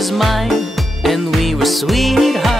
was mine, and we were sweethearts.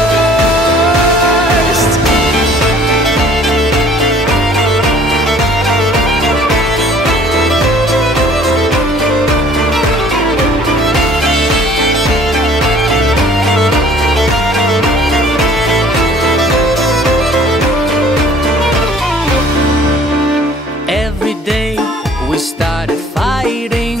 started fighting.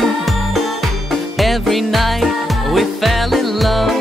Every night we fell in love.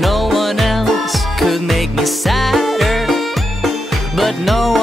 No one else could make me sadder But no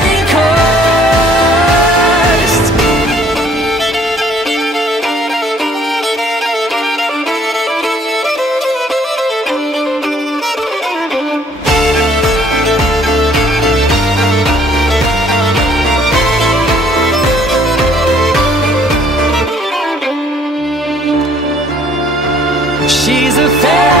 She's a fairy.